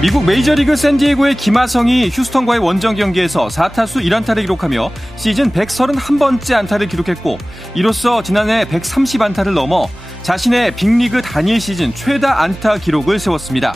미국 메이저리그 샌디에고의 김하성이 휴스턴과의 원정 경기에서 4타수 1안타를 기록하며 시즌 131번째 안타를 기록했고 이로써 지난해 130안타를 넘어 자신의 빅리그 단일 시즌 최다 안타 기록을 세웠습니다.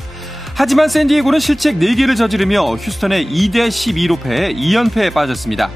하지만 샌디에고는 실책 4개를 저지르며 휴스턴의 2대 12로 패해 2연패에 빠졌습니다.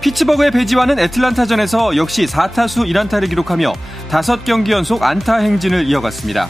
피츠버그의 배지와는 애틀란타전에서 역시 4타수 1안타를 기록하며 5경기 연속 안타 행진을 이어갔습니다.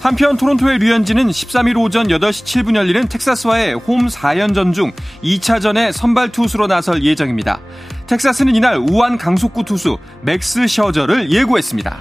한편 토론토의 류현진은 13일 오전 8시 7분 열리는 텍사스와의 홈 4연전 중 2차전에 선발 투수로 나설 예정입니다. 텍사스는 이날 우완 강속구 투수 맥스 셔저를 예고했습니다.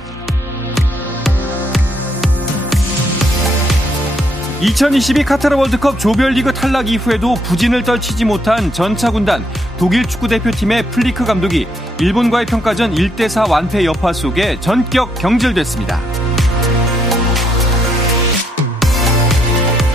2022 카타르 월드컵 조별리그 탈락 이후에도 부진을 떨치지 못한 전차 군단 독일 축구 대표팀의 플리크 감독이 일본과의 평가전 1대4 완패 여파 속에 전격 경질됐습니다.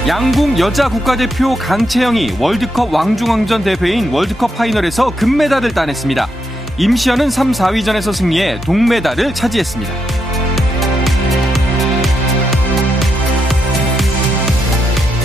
양궁 여자 국가대표 강채영이 월드컵 왕중왕전 대회인 월드컵 파이널에서 금메달을 따냈습니다. 임시현은 3, 4위전에서 승리해 동메달을 차지했습니다.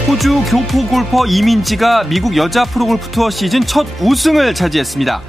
호주 교포 골퍼 이민지가 미국 여자 프로골프 투어 시즌 첫 우승을 차지했습니다.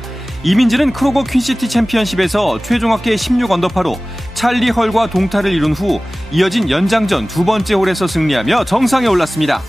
이민지는 크로거 퀸시티 챔피언십에서 최종 합계 16 언더파로 찰리 헐과 동타를 이룬 후 이어진 연장전 두 번째 홀에서 승리하며 정상에 올랐습니다.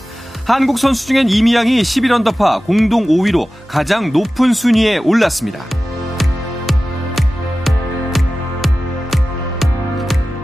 한국 선수 중엔 이미향이 11언더파 공동 5위로 가장 높은 순위에 올랐습니다.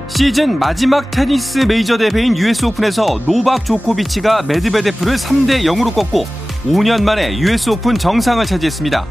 시즌 마지막 테니스 메이저 대회인 US 오픈에서 노박 조코비치가 메드베데프를 3대 0으로 꺾고 5년 만에 US 오픈 정상을 차지했습니다.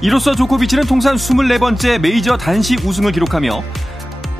이로써 조코비치는 통산 24번째 메이저 단식 우승을 기록하며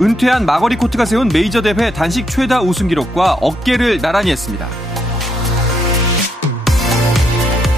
은퇴한 마거릿 코트가 세운 메이저 대회 단식 최다 우승 기록과 어깨를 나란히 했습니다.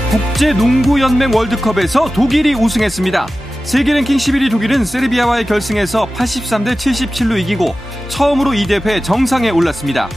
국제 농구 연맹 월드컵에서 독일이 우승했습니다. 세계 랭킹 11위 독일은 세르비아와의 결승에서 83대 77로 이기고 처음으로 이 대회 정상에 올랐습니다.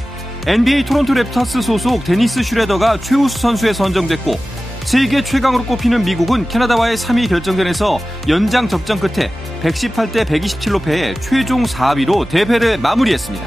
NBA 토론토 랩터스 소속 데니스 슈뢰더가 최우수 선수에 선정됐고 세계 최강으로 꼽히는 미국은 캐나다와의 3위 결정전에서 연장 접전 끝에 118대 127로 패해 최종 4위로 대회를 마무리했습니다.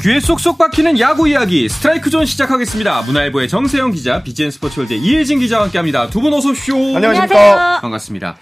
귀에 쏙쏙 박히는 야구 이야기 스트라이크 존 시작하겠습니다. 문화일보의 정세영 기자, BGN 스포츠월드 이혜진 기자와 함께합니다. 두 분 어서 오십시오. 안녕하십니까. 반갑습니다.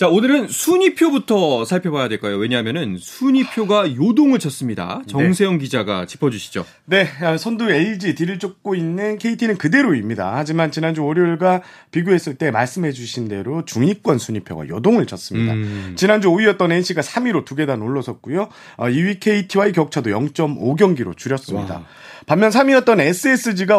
자, 오늘은 순위표부터 살펴봐야 될까요? 왜냐하면은 순위표가 요동을 쳤습니다. 정세영 네. 기자가 짚어주시죠. 네, 아, 선두 LG 뒤를 쫓고 있는 KT는 그대로입니다. 하지만 지난주 월요일과 비교했을 때 말씀해주신 대로 중위권 순위표가 요동을 쳤습니다. 음. 지난주 5위였던 NC가 3위로 두 계단 올라섰고요. 2위 어, KT와의 격차도 0.5 경기로 줄였습니다. 와. 반면 3위였던 SSG가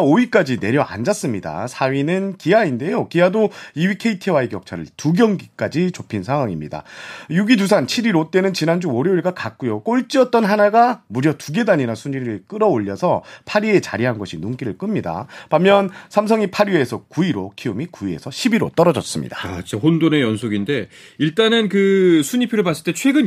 5위까지 내려앉았습니다. 4위는 기아인데요. 기아도 2위 KT와의 격차를 두 경기까지 좁힌 상황입니다. 6위 두산, 7위 롯데는 지난주 월요일과 같고요. 꼴찌였던 하나가 무려 두 계단이나 순위를 끌어올려서 8위에 자리한 것이 눈길을 끕니다. 반면 삼성이 8위에서 9위로 키움이 9위에서 10위로 떨어졌습니다. 아, 진짜 혼돈의 연속인데 일단은 그 순위표를 봤을 때 최근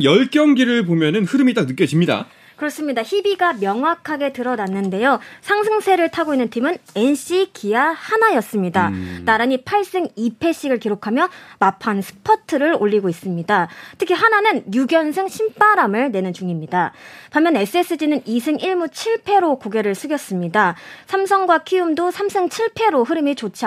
10경기를 보면은 흐름이 딱 느껴집니다. 그렇습니다. 희비가 명확하게 드러났는데요. 상승세를 타고 있는 팀은 NC, 기아, 하나였습니다. 음. 나란히 8승 2패씩을 기록하며 막판 스퍼트를 올리고 있습니다. 특히 한화는 6연승 신바람을 내는 중입니다. 반면 SSG는 2승 1무 7패로 고개를 숙였습니다. 삼성과 키움도 3승 7패로 흐름이 좋지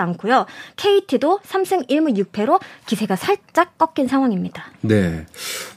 않고요. KT도 3승 1무 6패로 기세가 살짝 꺾인 상황입니다. 네.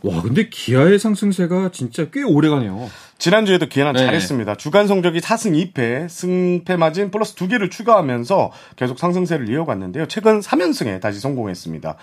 와, 근데 기아의 상승세가 진짜 꽤 오래가네요. 지난주에도 기아는 네. 잘했습니다. 주간 성적이 4승 2패, 승패 마진 플러스 2개를 추가하면서 계속 상승세를 이어갔는데요. 최근 3연승에 다시 성공했습니다.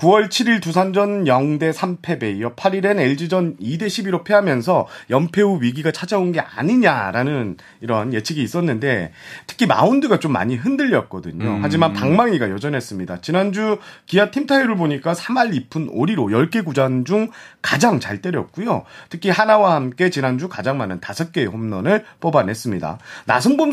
9월 7일 두산전 0대 3패배 이어 8일엔 LG전 2대 11로 패하면서 연패 후 위기가 찾아온 게 아니냐라는 이런 예측이 있었는데 특히 마운드가 좀 많이 흔들렸거든요. 음. 하지만 방망이가 여전했습니다. 지난주 기아 팀 타율을 보니까 3할 2푼 5리로 10개 구장 중 가장 잘 때렸고요. 특히 하나와 함께 지난주 가장 많은 5개의 홈런을 뽑아냈습니다. 나승범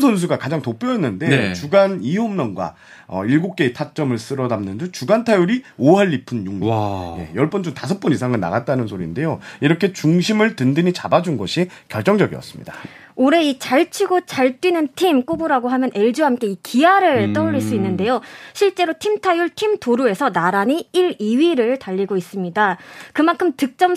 선수가 가장 돋보였는데 네. 주간 2홈런과 어, 7개의 타점을 쓸어 담는 등 주간 타율이 5할 2푼 6리. 예, 10번 중 5번 이상은 나갔다는 소리인데요. 이렇게 중심을 든든히 잡아준 것이 결정적이었습니다. 올해 이 잘 치고 잘 뛰는 팀 꼽으라고 하면 LG와 함께 이 기아를 음. 떠올릴 수 있는데요. 실제로 팀 타율, 팀 도루에서 나란히 1, 2위를 달리고 있습니다. 그만큼 득점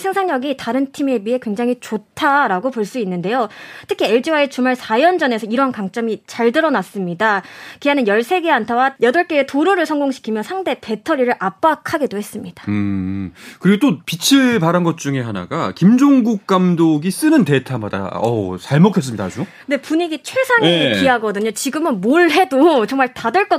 생산력이 다른 팀에 비해 굉장히 좋다라고 볼 수 있는데요. 특히 LG와의 주말 4연전에서 이런 강점이 잘 드러났습니다. 기아는 13개 안타와 8개의 도루를 성공시키며 상대 배터리를 압박하기도 했습니다. 음, 그리고 또 빛을 발한 것 중에 하나가 김종국 감독이 쓰는 데이터마다 어우, 잘 먹혔습니다. 같습니다, 아주. 네, 분위기 최상의 네. 기아거든요. 지금은 뭘 해도 정말 다 될 것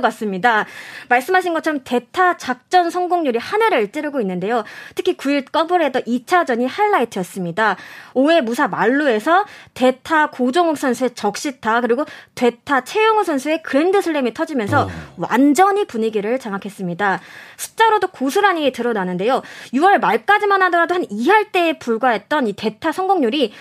같습니다. 말씀하신 것처럼 대타 작전 성공률이 하늘을 찌르고 있는데요. 특히 9일 더블헤더 2차전이 하이라이트였습니다. 5회 무사 말루에서 대타 고종욱 선수의 적시타 그리고 대타 최영우 선수의 그랜드슬램이 터지면서 어. 완전히 분위기를 장악했습니다. 숫자로도 고스란히 드러나는데요. 6월 말까지만 하더라도 한 2할 때에 불과했던 이 대타 성공률이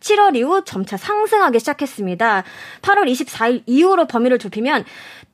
7월 이후 점차 상승하기 시작했습니다. 8월 24일 이후로 범위를 좁히면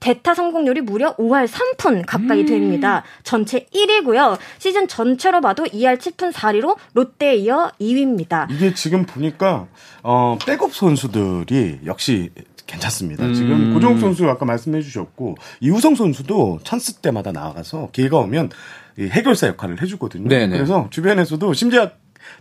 대타 성공률이 무려 5할 3푼 가까이 음. 됩니다. 전체 1위고요. 시즌 전체로 봐도 2할 7푼 4리로 롯데에 이어 2위입니다. 이게 지금 보니까 어 백업 선수들이 역시 괜찮습니다. 음. 지금 고종욱 선수 아까 말씀해 주셨고 이우성 선수도 찬스 때마다 나가서 기회가 오면 해결사 역할을 해주거든요. 네네. 그래서 주변에서도 심지어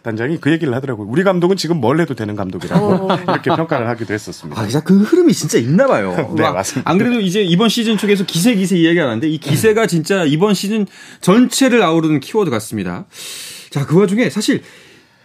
단장이 그 얘기를 하더라고요. 우리 감독은 지금 뭘 해도 되는 감독이라고 어. 이렇게 평가를 하기도 했었습니다. 아, 그 흐름이 진짜 있나 봐요. 네, 맞습니다. 안 그래도 이제 이번 시즌 쪽에서 기세 기세 이야기가 나는데 이 기세가 진짜 이번 시즌 전체를 아우르는 키워드 같습니다. 자, 그 와중에 사실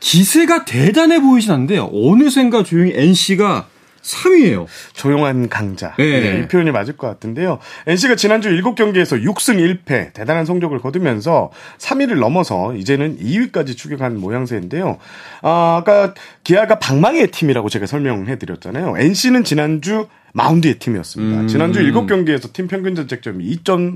기세가 대단해 보이진 않는데 어느샌가 조용히 NC가 3위예요. 조용한 강자. 네. 네, 이 표현이 맞을 것 같은데요. NC가 지난주 7경기에서 6승 1패 대단한 성적을 거두면서 3위를 넘어서 이제는 2위까지 추격한 모양새인데요. 아, 아까 기아가 방망이의 팀이라고 제가 설명해 드렸잖아요. NC는 지난주 마운드의 팀이었습니다. 음. 지난주 7경기에서 팀 평균 자책점이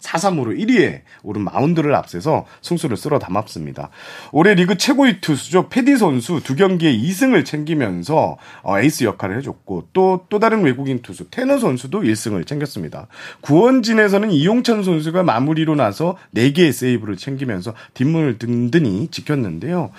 2.43으로 1위에 오른 마운드를 앞세서 승수를 쓸어 담았습니다. 올해 리그 최고의 투수죠. 패디 선수 두 경기에 2승을 챙기면서 어, 에이스 역할을 해줬고 또 또 다른 외국인 투수 테너 선수도 1승을 챙겼습니다. 구원진에서는 이용찬 선수가 마무리로 나서 4개의 세이브를 챙기면서 뒷문을 든든히 지켰는데요.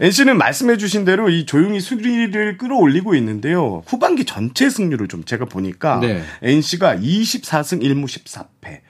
NC는 말씀해 주신 대로 이 조용히 수리를 끌어올리고 있는데요. 후반기 전체 승률을 좀 제가 보니까 네. NC가 24승 1무 14패.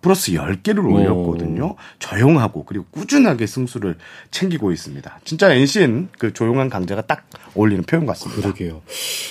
플러스 10개를 올렸거든요. 오. 조용하고 그리고 꾸준하게 승수를 챙기고 있습니다. 진짜 NC는 그 조용한 강자가 딱 어울리는 표현 같습니다. 그러게요.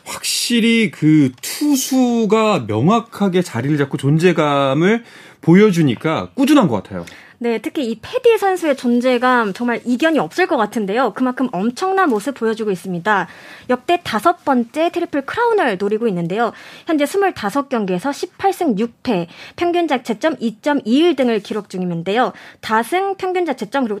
확실히 그 투수가 명확하게 자리를 잡고 존재감을 보여주니까 꾸준한 것 같아요. 네, 특히 이 페디 선수의 존재감 정말 이견이 없을 것 같은데요. 그만큼 엄청난 모습 보여주고 있습니다. 역대 다섯 번째 트리플 크라운을 노리고 있는데요. 현재 25경기에서 18승 6패, 평균 자체점 2.21 등을 기록 중인데요. 다승, 평균 자체점 그리고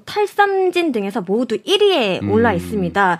탈삼진 등에서 모두 1위에 올라 음. 있습니다.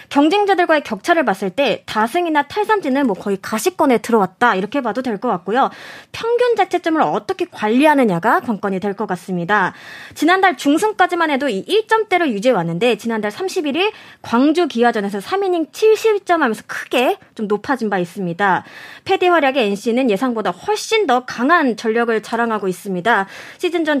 음. 경쟁자들과의 격차를 봤을 때 다승이나 탈삼진은 뭐 거의 가시권에 들어왔다 이렇게 봐도 될 것 같고요. 평균 자체점을 어떻게 관리하느냐가 관건이 될 것 같습니다. 지난달 중순까지만 해도 이 1점대를 유지해 왔는데 지난달 31일 광주 기아전에서 3이닝 70점 하면서 크게 좀 높아진 바 있습니다. 패디 활약의 NC는 예상보다 훨씬 더 강한 전력을 자랑하고 있습니다. 시즌 전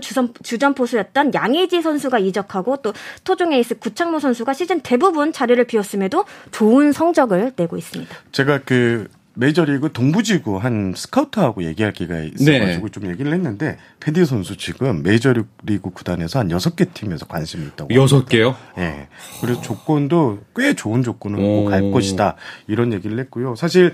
주전, 주전 포수였던 양의지 선수가 이적하고 또 토종 에이스 구창모 선수가 시즌 대부분 자리를 비웠습니다. 있음에도 좋은 성적을 내고 있습니다. 제가 그 메이저리그 동부지구 한 스카우트하고 얘기할 기회가 있어가지고 네. 좀 얘기를 했는데 패디 선수 지금 메이저리그 구단에서 한 여섯 개 팀에서 관심이 있다고. 여섯 개요? 예. 네. 그래서 조건도 꽤 좋은 조건을 갈 것이다 이런 얘기를 했고요. 사실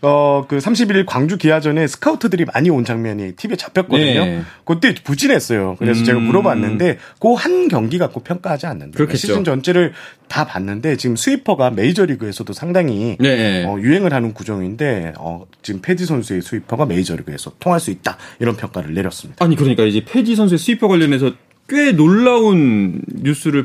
어그 31일 광주 기아전에 스카우트들이 많이 온 장면이 TV에 잡혔거든요. 네. 그때 부진했어요. 그래서 음. 제가 물어봤는데 그 한 경기 갖고 평가하지 않는다. 그러니까 시즌 전체를 다 봤는데 지금 스위퍼가 메이저리그에서도 상당히 네. 어, 유행을 하는 구종인데 어, 지금 페디 선수의 스위퍼가 메이저리그에서 통할 수 있다 이런 평가를 내렸습니다. 아니 그러니까 이제 페디 선수의 스위퍼 관련해서 꽤 놀라운 뉴스를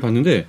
봤는데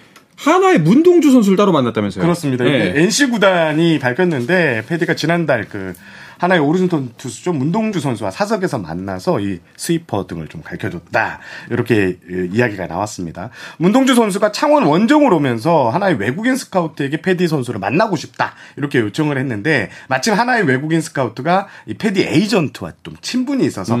하나의 문동주 선수를 따로 만났다면서요? 그렇습니다. 네. NC 구단이 밝혔는데 패디가 지난달 그 하나의 오른손 투수죠 문동주 선수와 사석에서 만나서 이 스위퍼 등을 좀 가르쳐줬다 이렇게 이야기가 나왔습니다. 문동주 선수가 창원 원정을 오면서 하나의 외국인 스카우트에게 패디 선수를 만나고 싶다 이렇게 요청을 했는데 마침 하나의 외국인 스카우트가 이 패디 에이전트와 좀 친분이 있어서 음.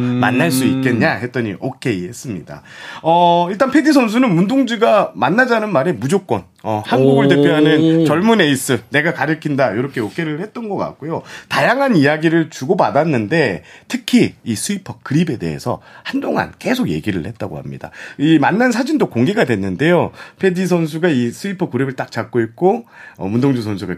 만날 수 있겠냐 했더니 오케이 했습니다. 어 일단 페디 선수는 문동주가 만나자는 말에 무조건 어, 한국을 오. 대표하는 젊은 에이스 내가 가르킨다 이렇게 오케이를 했던 것 같고요. 다양한 이야기를 주고 받았는데 특히 이 스위퍼 그립에 대해서 한동안 계속 얘기를 했다고 합니다. 이 만난 사진도 공개가 됐는데요. 페디 선수가 이 스위퍼 그립을 딱 잡고 있고 어, 문동주 선수가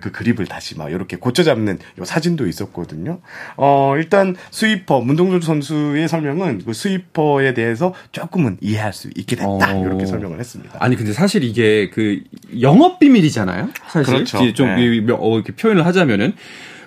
그 그립을 다시 막 이렇게 고쳐 잡는 요 사진도 있었거든요. 어, 일단 스위퍼 문동주 선수의 설명은 그 스위퍼에 대해서 조금은 이해할 수 있게 됐다 어. 이렇게 설명을 했습니다. 아니 근데 사실 이게 그 영업 비밀이잖아요. 사실 그렇죠. 좀 네. 어, 이렇게 표현을 하자면은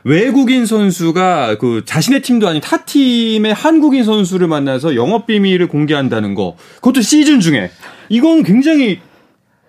외국인 선수가 그 자신의 팀도 아닌 타 팀의 한국인 선수를 만나서 영업 비밀을 공개한다는 거. 그것도 시즌 중에 이건 굉장히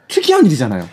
특이한 일이잖아요.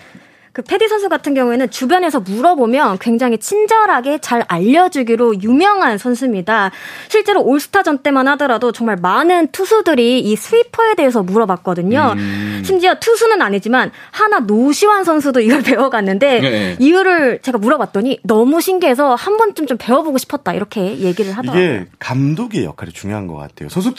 그 패디 선수 같은 경우에는 주변에서 물어보면 굉장히 친절하게 잘 알려주기로 유명한 선수입니다. 실제로 올스타전 때만 하더라도 정말 많은 투수들이 이 스위퍼에 대해서 물어봤거든요. 음. 심지어 투수는 아니지만 하나 노시환 선수도 이걸 배워갔는데 네. 이유를 제가 물어봤더니 너무 신기해서 한 번쯤 좀 배워보고 싶었다 이렇게 얘기를 하더라고요. 이게 감독의 역할이 중요한 것 같아요. 소속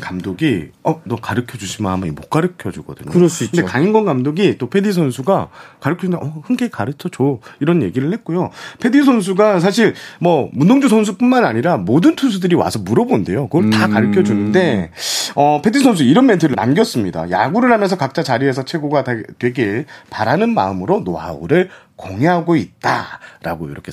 감독이 어 너 가르쳐 주시면 하면 못 가르쳐 주거든요. 그럴 수 있죠. 근데 강인권 감독이 또 패디 선수가 가르쳐 어, 흔쾌히 가르쳐 줘. 이런 얘기를 했고요. 패디 선수가 사실 뭐 문동주 선수뿐만 아니라 모든 투수들이 와서 물어본대요. 그걸 음. 다 가르쳐 주는데 어, 패디 선수 이런 멘트를 남겼습니다. 야구를 하면서 각자 자리에서 최고가 되길 바라는 마음으로 노하우를 공유하고 있다라고 이렇게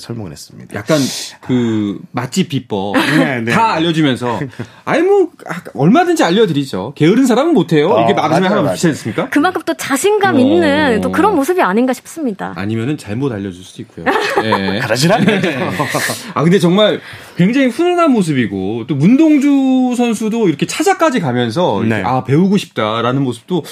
설명을 했습니다. 약간 그 맛집 비법 네, 네. 다 알려주면서 아니 뭐 아, 얼마든지 알려드리죠. 게으른 사람은 못해요. 어, 이게 막으면 하나 비지 않습니까? 그만큼 또 자신감 어. 있는 또 그런 모습이 아닌가 싶습니다. 아니면은 잘못 알려줄 수도 있고요. 네. 그러진 않네. 아 근데 정말 굉장히 훈훈한 모습이고 또 문동주 선수도 이렇게 찾아까지 가면서 네. 아 배우고 싶다라는 모습도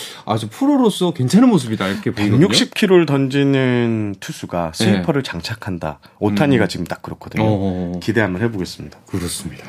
아주 프로로서 괜찮은 모습이다 이렇게 보이거든요. 160km를 던지는 투수가 스위퍼를 네. 장착한다. 오타니가 음. 지금 딱 그렇거든요. 어어. 기대 한번 해보겠습니다. 그렇습니다.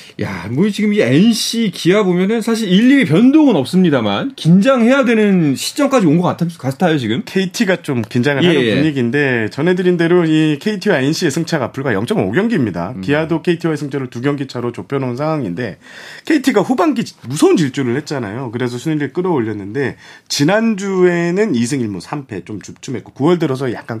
야, 뭐 지금 이 NC 기아 보면은 사실 1, 2위 변동은 없습니다만 긴장해야 되는 시점까지 온 것 같아요, 지금. KT가 좀 긴장을 예. 하는 예. 분위기인데 전해드린 대로 이 KT와 NC의 승차가 불과 0.5 경기입니다. 음. 기아도 KT와의 승차를 두 경기 차로 좁혀놓은 상황인데 KT가 후반기 무서운 질주를 했잖아요. 그래서 순위를 끌어올렸는데 지난주에는 2승 1무 3패 좀 주춤했고 9월 들어서 약간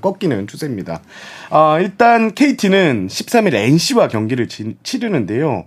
꺾이는 추세입니다. 아, 일단 KT는 13일 NC와 경기를 지, 치르는데요.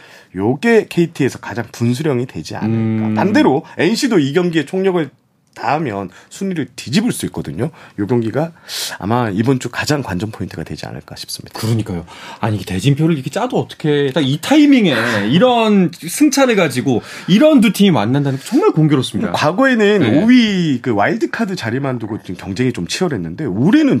요게 KT에서 가장 분수령이 되지 않을까. 음. 반대로 NC도 이 경기에 총력을 다 하면 순위를 뒤집을 수 있거든요. 요 경기가 아마 이번 주 가장 관전 포인트가 되지 않을까 싶습니다. 그러니까요. 아니 대진표를 이렇게 짜도 어떻게 딱 이 타이밍에 이런 승차를 가지고 이런 두 팀이 만난다는 게 정말 공교롭습니다. 과거에는 네. 5위 그 와일드 카드 자리만 두고 지금 경쟁이 좀 치열했는데 올해는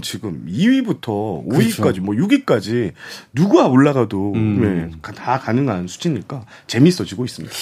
지금 2위부터 5위까지 그렇죠. 뭐 6위까지 누가 올라가도 음. 네, 다 가능한 수치니까 재밌어지고 있습니다.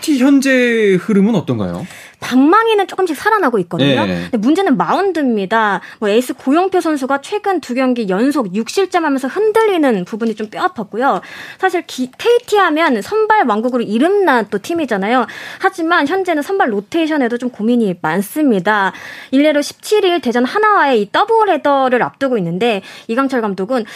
KT 현재 흐름은 어떤가요? 방망이는 조금씩 살아나고 있거든요. 네. 근데 문제는 마운드입니다. 뭐 에이스 고영표 선수가 최근 두 경기 연속 6실점하면서 흔들리는 부분이 좀 뼈아팠고요. 사실 기, KT 하면 선발 왕국으로 이름난 또 팀이잖아요. 하지만 현재는 선발 로테이션에도 좀 고민이 많습니다. 일례로 17일 대전 한화와의 이 더블 헤더를 앞두고 있는데 이강철 감독은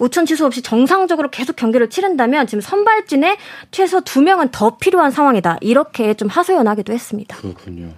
우천 취소 없이 정상적으로 계속 경기를 치른다면 지금 선발진에 최소 두 명은 더 필요한 상황이다. 이렇게 좀 하소연하기도 했습니다. 그렇군요.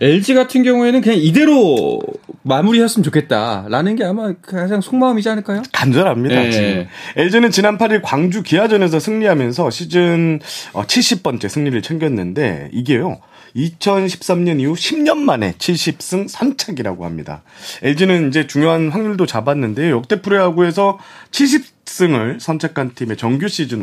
LG 같은 경우에는 그냥 이대로 마무리했으면 좋겠다라는 게 아마 가장 속마음이지 않을까요? 간절합니다. 네. 지금. LG는 지난 8일 광주 기아전에서 승리하면서 시즌 70번째 어, 승리를 챙겼는데 이게요. 2013년 이후 10년 만에 70승 선착이라고 합니다. LG는 이제 중요한 확률도 잡았는데 역대 프로야구에서 70승을 선착한 팀의 정규 시즌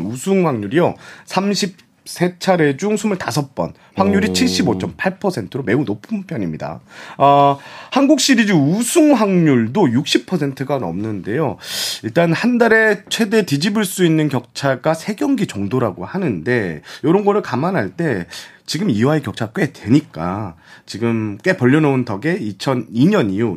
우승 확률이요. 30 3차례 중 25번, 확률이 75.8%로 매우 높은 편입니다. 어, 한국 시리즈 우승 확률도 60%가 넘는데요. 일단 한 달에 최대 뒤집을 수 있는 격차가 3경기 정도라고 하는데, 이런 거를 감안할 때 지금 2와의 격차가 꽤 되니까 지금 꽤 벌려놓은 덕에 2002년 이후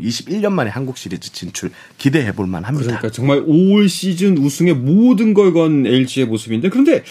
21년 만에 한국 시리즈 진출 기대해 볼 만 합니다. 그러니까 정말 올 시즌 우승의 모든 걸 건 LG의 모습인데 그런데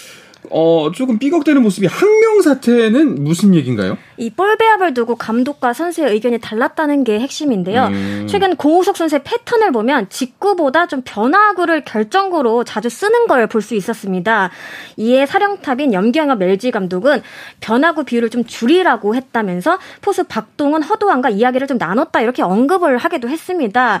어, 조금 삐걱대는 모습이 항명 사태는 무슨 얘기인가요? 이 볼배합을 두고 감독과 선수의 의견이 달랐다는 게 핵심인데요. 음. 최근 고우석 선수의 패턴을 보면 직구보다 좀 변화구를 결정구로 자주 쓰는 걸 볼 수 있었습니다. 이에 사령탑인 염경엽 LG 감독은 변화구 비율을 좀 줄이라고 했다면서 포수 박동은 허도환과 이야기를 좀 나눴다 이렇게 언급을 하기도 했습니다.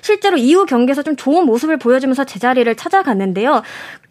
실제로 이후 경기에서 좀 좋은 모습을 보여주면서 제자리를 찾아갔는데요.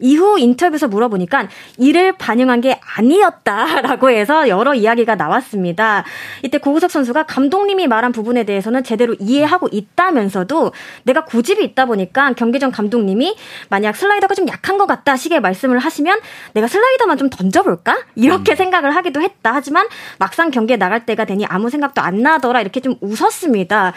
이후 인터뷰에서 물어보니까 이를 반영한 게 아니었다라고 해서 여러 이야기가 나왔습니다. 이때 고우석 선수가 감독님이 말한 부분에 대해서는 제대로 이해하고 있다면서도 내가 고집이 있다 보니까 경기 전 감독님이 만약 슬라이더가 좀 약한 것 같다 시계 말씀을 하시면 내가 슬라이더만 좀 던져볼까? 이렇게 음. 생각을 하기도 했다. 하지만 막상 경기에 나갈 때가 되니 아무 생각도 안 나더라 이렇게 좀 웃었습니다.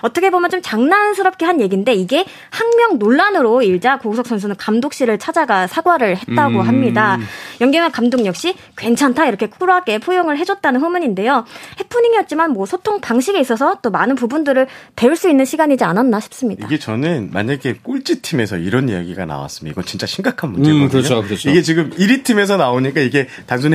어떻게 보면 좀 장난스럽게 한 얘기인데 이게 항명 논란으로 일자 고우석 선수는 감독실을 찾아가 사과를 했다고 음. 합니다. 연경현 감독 역시 괜찮다 이렇게 쿨하게 포용을 해줬다는 후문인데요. 해프닝이었지만 뭐 소통 방식에 있어서 또 많은 부분들을 배울 수 있는 시간이지 않았나 싶습니다. 이게 저는 만약에 꼴찌 팀에서 이런 이야기가 나왔으면 이건 진짜 심각한 문제거든요. 음, 그렇죠, 그렇죠. 이게 지금 1위 팀에서 나오니까 이게 단순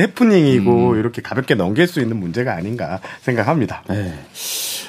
해프닝이고 음. 이렇게 가볍게 넘길 수 있는 문제가 아닌가 생각합니다. 네.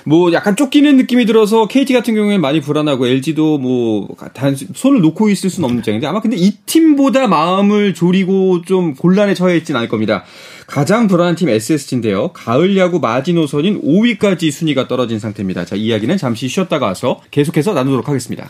뭐 약간 쫓기는 느낌이 들어서 KT 같은 경우에 많이 불안하고 LG도 뭐 단순 손을 놓고 있을 수는 없는 입장인데 아마 근데 이 팀보다 마음을 졸이고 좀 곤란에 처해 있지는 않을 겁니다. 가장 불안한 팀 SSG인데요. 가을 야구 마지노선인 5위까지 순위가 떨어진 상태입니다. 자, 이야기는 잠시 쉬었다가 와서 계속해서 나누도록 하겠습니다.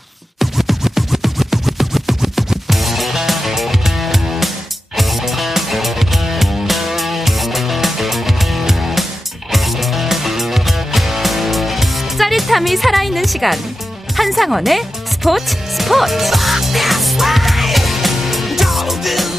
짜릿함이 살아있는 시간. 한상원의 스포츠 스포츠.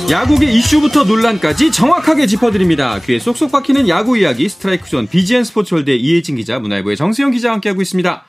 야구계 이슈부터 논란까지 정확하게 짚어드립니다. 귀에 쏙쏙 박히는 야구 이야기 스트라이크 존 BGN 스포츠월드의 이혜진 기자, 문화일보의 정세영 기자와 함께하고 있습니다.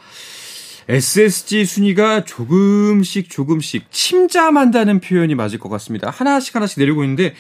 SSG 순위가 조금씩 조금씩 침잠한다는 표현이 맞을 것 같습니다. 하나씩 하나씩 내려오고 있는데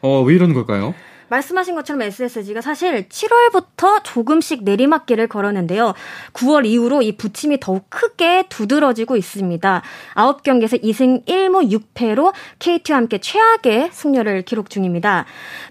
어, 왜 이러는 걸까요? 말씀하신 것처럼 SSG가 사실 7월부터 조금씩 내리막길을 걸었는데요. 9월 이후로 이 부침이 더욱 크게 두드러지고 있습니다. 9경기에서 2승 1무 6패로 KT와 함께 최악의 승률을 기록 중입니다.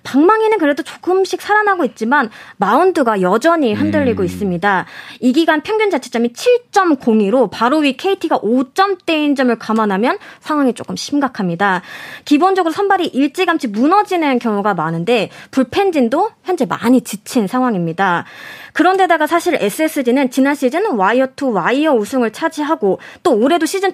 방망이는 그래도 조금씩 살아나고 있지만 마운드가 여전히 흔들리고 음. 있습니다. 이 기간 평균 자체점이 7.02로 바로 위 KT가 5점대인 점을 감안하면 상황이 조금 심각합니다. 기본적으로 선발이 일찌감치 무너지는 경우가 많은데 불펜진도 현재 많이 지친 상황입니다. 그런데다가 사실 SSG는 지난 시즌 와이어 투 와이어 우승을 차지하고 또 올해도 시즌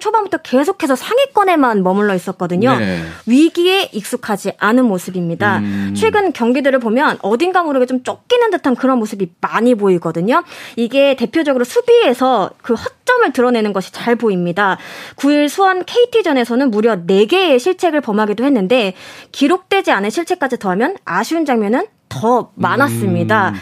초반부터 계속해서 상위권에만 머물러 있었거든요. 네. 위기에 익숙하지 않은 모습입니다. 음. 최근 경기들을 보면 어딘가 모르게 좀 쫓기는 듯한 그런 모습이 많이 보이거든요. 이게 대표적으로 수비에서 그 허점을 드러내는 것이 잘 보입니다. 9일 수원 KT전에서는 무려 4개의 실책을 범하기도 했는데 기록되지 않은 실책까지 더하면 아쉬운 장면은 더 많았습니다. 음.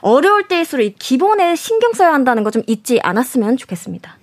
어려울 때일수록 이 기본에 신경 써야 한다는 거 좀 잊지 않았으면 좋겠습니다.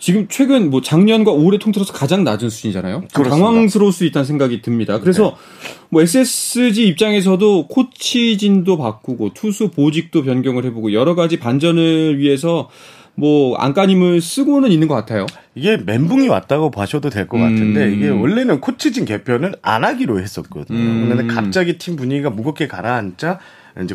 지금 최근 뭐 작년과 올해 통틀어서 가장 낮은 수준이잖아요. 당황스러울 수 있다는 생각이 듭니다. 그래서 네. 뭐 SSG 입장에서도 코치진도 바꾸고 투수 보직도 변경을 해보고 여러 가지 반전을 위해서 뭐 안간힘을 쓰고는 있는 것 같아요. 이게 멘붕이 왔다고 봐셔도 될것 같은데 음. 이게 원래는 코치진 개편을 안 하기로 했었거든요. 음. 근데 갑자기 팀 분위기가 무겁게 가라앉자 이제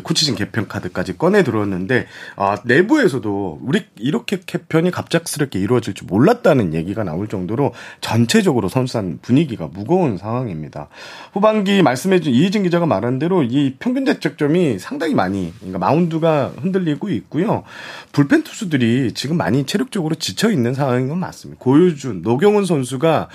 코치진 개편 카드까지 꺼내 들었는데 아, 내부에서도 우리 이렇게 개편이 갑작스럽게 이루어질 줄 몰랐다는 얘기가 나올 정도로 전체적으로 선수단 분위기가 무거운 상황입니다. 후반기 말씀해준 이희진 기자가 말한 대로 이 평균 자책점이 상당히 많이 그러니까 마운드가 흔들리고 있고요. 불펜 투수들이 지금 많이 체력적으로 지쳐 있는 상황인 건 맞습니다. 고효준, 노경훈 선수가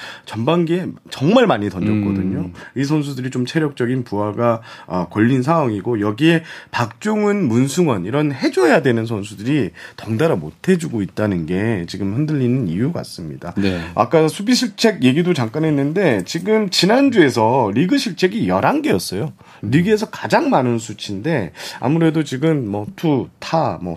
전반기에 정말 많이 던졌거든요. 음. 이 선수들이 좀 체력적인 부하가 아, 걸린 상황이고 여기에 박종훈, 문승원 이런 해줘야 되는 선수들이 덩달아 못 해주고 있다는 게 지금 흔들리는 이유 같습니다. 네. 아까 수비 실책 얘기도 잠깐 했는데 지금 지난주에서 리그 실책이 11개였어요. 리그에서 가장 많은 수치인데 아무래도 지금 뭐 투, 타, 뭐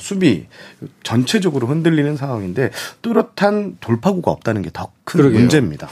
수비 전체적으로 흔들리는 상황인데 뚜렷한 돌파구가 없다는 게 더 큰 문제입니다.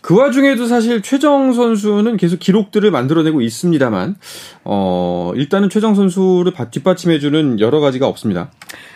그 와중에도 사실 최정 선수는 계속 기록들을 만들어내고 있습니다만 어 일단은 최정 최정 선수를 뒷받침해주는 여러 가지가 없습니다.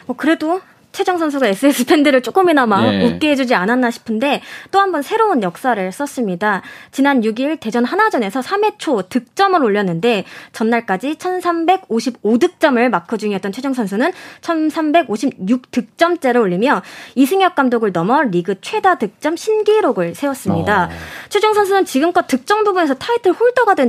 뭐 그래도 최정 선수가 SS 팬들을 조금이나마 네. 웃게 해주지 않았나 싶은데 또 한 번 새로운 역사를 썼습니다. 지난 6일 대전 하나전에서 3회 초 득점을 올렸는데 전날까지 1355득점을 마크 중이었던 최정 선수는 1356득점째를 올리며 이승엽 감독을 넘어 리그 최다 득점 신기록을 세웠습니다. 어. 최정 선수는 지금껏 득점 부분에서 타이틀 홀더가 된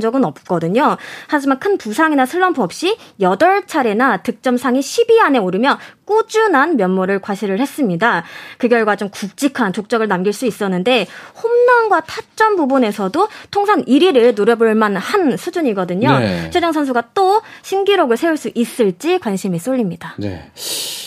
적은 없거든요. 하지만 큰 부상이나 슬럼프 없이 8차례나 득점 상위 10위 안에 오르며 꾸준한 면모를 과시를 했습니다. 그 결과 좀 굵직한 족적을 남길 수 있었는데 홈런과 타점 부분에서도 통산 1위를 노려볼 만한 수준이거든요. 네. 최정 선수가 또 신기록을 세울 수 있을지 관심이 쏠립니다. 네.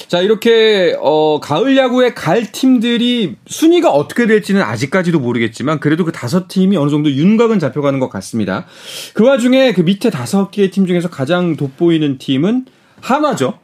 자 이렇게 어, 가을 야구에 갈 팀들이 순위가 어떻게 될지는 아직까지도 모르겠지만 그래도 그 다섯 팀이 어느 정도 윤곽은 잡혀가는 것 같습니다. 그 와중에 그 밑에 다섯 개의 팀 중에서 가장 돋보이는 팀은 한화죠.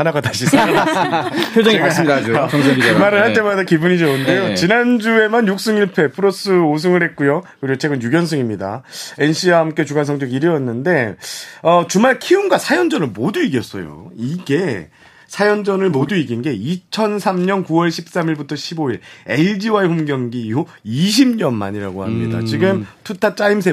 하나가 다시 살아났습니다. 표정이 밝습니다, 아주. 정선 기자. 그 말을 할 네. 때마다 기분이 좋은데요. 네. 지난주에만 6승 1패 플러스 5승을 했고요. 그리고 최근 6연승입니다. NC와 함께 주간 성적 1위였는데, 어, 주말 키움과 4연전을 모두 이겼어요. 이게 4연전을 모두 이긴 게 2003년 9월 13일부터 15일 LG와의 홈 경기 이후 20년 만이라고 합니다. 음. 지금 투타 짜임새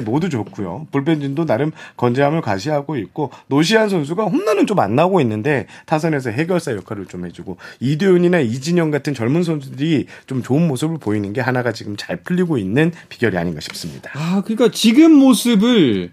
모두 좋고요. 불펜진도 나름 건재함을 과시하고 있고 노시안 선수가 홈런은 좀 안 나오고 있는데 타선에서 해결사 역할을 좀 해주고 이도현이나 이진영 같은 젊은 선수들이 좀 좋은 모습을 보이는 게 하나가 지금 잘 풀리고 있는 비결이 아닌가 싶습니다. 아 그러니까 지금 모습을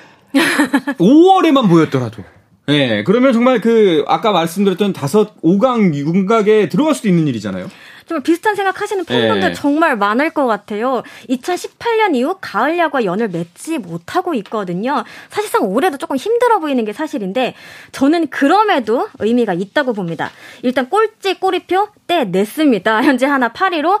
5월에만 보였더라도 네, 그러면 정말 그 아까 말씀드렸던 다섯 5강 윤곽에 들어갈 수도 있는 일이잖아요. 좀 비슷한 생각하시는 팬분들 네. 정말 많을 것 같아요. 2018년 이후 가을 야구와 연을 맺지 못하고 있거든요. 사실상 올해도 조금 힘들어 보이는 게 사실인데 저는 그럼에도 의미가 있다고 봅니다. 일단 꼴찌 꼬리표 떼냈습니다. 현재 하나 8위로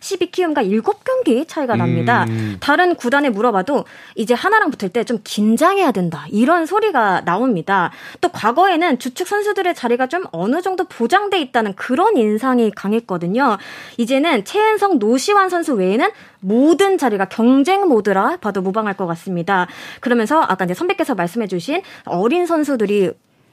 12 키움과 7경기 차이가 납니다. 음. 다른 구단에 물어봐도 이제 하나랑 붙을 때 좀 긴장해야 된다. 이런 소리가 나옵니다. 또 과거에는 주축 선수들의 자리가 좀 어느 정도 보장돼 있다는 그런 인상이 강했거든요. 이제는 최은성, 노시환 선수 외에는 모든 자리가 경쟁 모드라 봐도 무방할 것 같습니다. 그러면서 아까 이제 선배께서 말씀해주신 어린 선수들이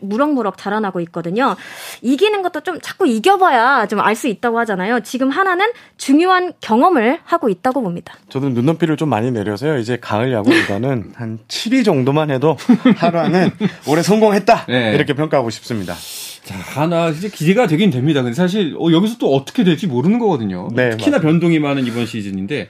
무럭무럭 자라나고 있거든요. 이기는 것도 좀 자꾸 이겨봐야 좀 알 수 있다고 하잖아요. 지금 하나는 중요한 경험을 하고 있다고 봅니다. 저도 눈높이를 좀 많이 내려서요. 이제 가을 야구보다는 한 7위 정도만 해도 하루는 올해 성공했다 네. 이렇게 평가하고 싶습니다. 자, 하나 진짜 기대가 되긴 됩니다. 근데 사실 어, 여기서 또 어떻게 될지 모르는 거거든요. 네, 특히나 맞아요. 변동이 많은 이번 시즌인데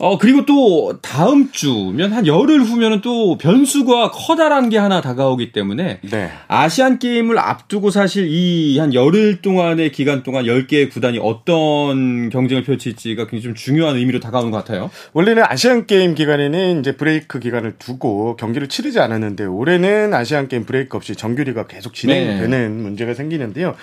어, 그리고 또 다음 주면 한 열흘 후면은 또 변수가 커다란 게 하나 다가오기 때문에 네. 아시안 게임을 앞두고 사실 이 한 열흘 동안의 기간 동안 10개의 구단이 어떤 경쟁을 펼칠지가 굉장히 좀 중요한 의미로 다가오는 것 같아요. 원래는 아시안 게임 기간에는 이제 브레이크 기간을 두고 경기를 치르지 않았는데 올해는 아시안 게임 브레이크 없이 정규리그가 계속 진행되는 네. 문제가 생기는데요.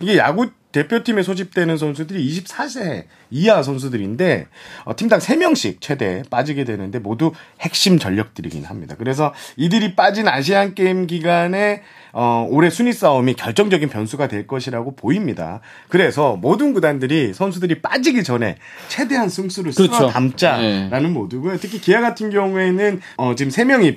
이게 야구 대표팀에 소집되는 선수들이 24세 이하 선수들인데 어, 팀당 3명씩 최대 빠지게 되는데 모두 핵심 전력들이긴 합니다. 그래서 이들이 빠진 아시안 게임 기간에 어, 올해 순위 싸움이 결정적인 변수가 될 것이라고 보입니다. 그래서 모든 구단들이 선수들이 빠지기 전에 최대한 승수를 그렇죠. 쓸어 담자라는 네. 모두고요. 특히 기아 같은 경우에는 어, 지금 3명이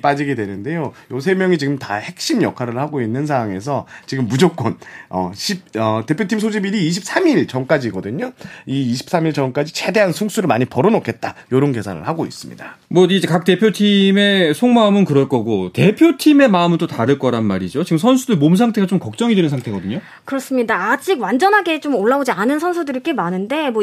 빠지게 되는데요. 요 3명이 지금 다 핵심 역할을 하고 있는 상황에서 지금 무조건 어, 10, 어, 대표팀 소집일이 23일 전까지거든요. 이 23일 전까지 최대한 승수를 많이 벌어놓겠다. 요런 계산을 하고 있습니다. 뭐 이제 각 대표팀의 속마음은 그럴 거고 대표팀의 마음은 또 다를 거란 말이죠. 지금 선수들 몸 상태가 좀 걱정이 되는 상태거든요. 그렇습니다. 아직 완전하게 좀 올라오지 않은 선수들이 꽤 많은데 뭐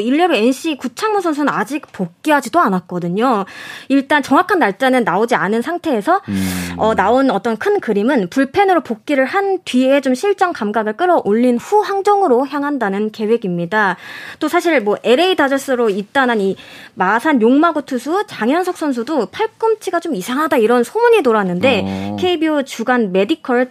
일례로 NC 구창모 선수는 아직 복귀하지도 않았거든요. 일단 정확한 날짜는 나오지 않은 상태에서 음. 어, 나온 어떤 큰 그림은 불펜으로 복귀를 한 뒤에 좀 실전 감각을 끌어올린 후 항저우로 향한다는 계획입니다. 또 사실 뭐 LA 다저스로 입단한 이 마산 용마고 투수 장현석 선수도 팔꿈치가 좀 이상하다 이런 소문이 돌았는데 어. KBO 주관 메디컬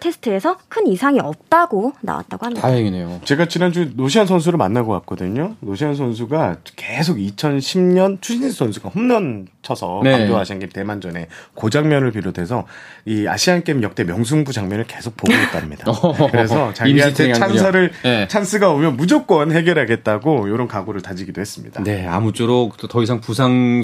테스트에서 큰 이상이 없다고 나왔다고 합니다. 다행이네요. 제가 지난주 노시안 선수를 만나고 왔거든요. 노시안 선수가 계속 2010년 추신수 선수가 홈런 쳐서 네. 광주 아시안게임 대만전에 그 장면을 비롯해서 이 아시안게임 역대 명승부 장면을 계속 보고 있답니다. 어. 그래서 자기한테 찬사를 네. 찬스가 오면 무조건 해결하겠다고 이런 각오를 다지기도 했습니다. 네, 아무쪼록 더 이상 부상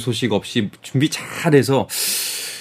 소식 없이 준비 잘해서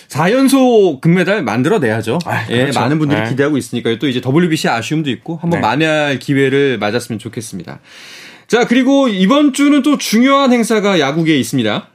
4연속 금메달 만들어내야죠. 아, 예, 그렇죠. 많은 분들이 네. 기대하고 있으니까요. 또 이제 WBC 아쉬움도 있고 한번 네. 만회할 기회를 맞았으면 좋겠습니다. 자, 그리고 이번 주는 또 중요한 행사가 야구계에 있습니다.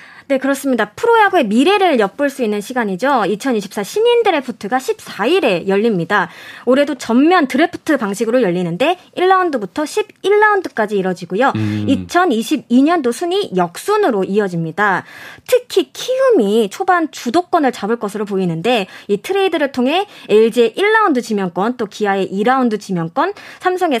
네, 그렇습니다. 프로야구의 미래를 엿볼 수 있는 시간이죠. 2024 신인 드래프트가 14일에 열립니다. 올해도 전면 드래프트 방식으로 열리는데 1라운드부터 11라운드까지 이뤄지고요. 2022년도 순위 역순으로 이어집니다. 특히 키움이 초반 주도권을 잡을 것으로 보이는데 이 트레이드를 통해 LG의 1라운드 지명권, 또 기아의 2라운드 지명권, 삼성의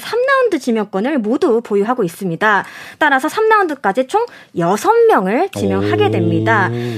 3라운드 지명권을 모두 보유하고 있습니다. 따라서 3라운드까지 총 6명을 지명하게 됩니다.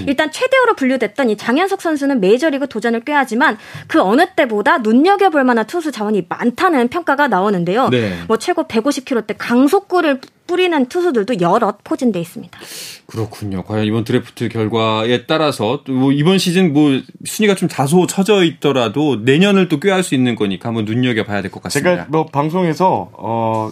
일단 최대어로 분류됐던 이 장현석 선수는 메이저리그 도전을 꾀하지만 그 어느 때보다 눈여겨볼 만한 투수 자원이 많다는 평가가 나오는데요. 네. 뭐 최고 150km대 강속구를 뿌리는 투수들도 여럿 포진돼 있습니다. 그렇군요. 과연 이번 드래프트 결과에 따라서 또뭐 이번 시즌 뭐 순위가 좀 다소 처져 있더라도 내년을 또 꾀할 수 있는 거니까 한번 눈여겨 봐야 될 것 같습니다. 제가 뭐 방송에서 어,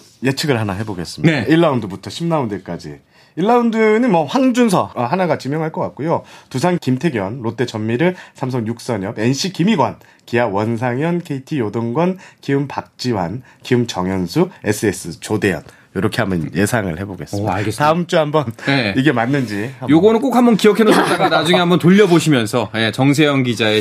예측을 하나 해보겠습니다. 네. 1라운드부터 10라운드까지. 1라운드는 뭐 황준서 어, 하나가 지명할 것 같고요. 두산 김태견, 롯데 전미를, 삼성 육선엽, NC 김희관, 기아 원상현, KT 요동건, 기움 박지환, 기움 정현수, SS 조대현. 이렇게 한번 예상을 해보겠습니다. 오, 알겠습니다. 다음 주 한번 네. 이게 맞는지. 한번. 요거는 꼭 한번 기억해 놓으셨다가 나중에 한번 돌려보시면서 예, 정세영 기자의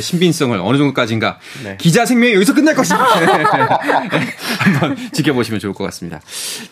신빙성을 어느 정도까지인가 네. 기자 생명이 여기서 끝날 것인가 예, 한번 지켜보시면 좋을 것 같습니다.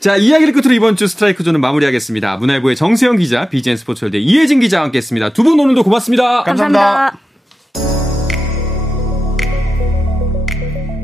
자 이야기를 끝으로 이번 주 스트라이크 존은 마무리하겠습니다. 문화일보의 정세영 기자, BGN 스포츠월드 이혜진 기자와 함께했습니다. 두 분 오늘도 고맙습니다. 감사합니다.